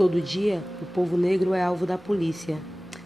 Todo dia, o povo negro é alvo da polícia.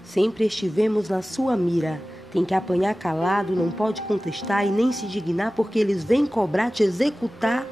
Sempre estivemos na sua mira. Tem que apanhar calado, não pode contestar e nem se dignar porque eles vêm cobrar, te executar.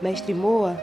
Mestre Moa,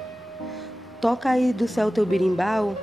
toca aí do céu teu birimbau.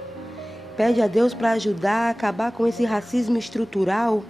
Pede a Deus para ajudar a acabar com esse racismo estrutural.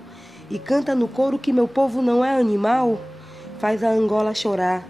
E canta no coro que meu povo não é animal. Faz a Angola chorar,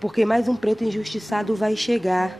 porque mais um preto injustiçado vai chegar.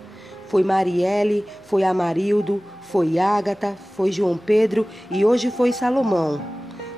Foi Marielle, foi Amarildo, foi Ágata, foi João Pedro e hoje foi Salomão.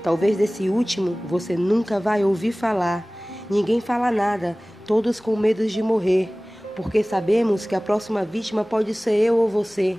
Talvez desse último você nunca vai ouvir falar. Ninguém fala nada, todos com medo de morrer, porque sabemos que a próxima vítima pode ser eu ou você.